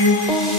Música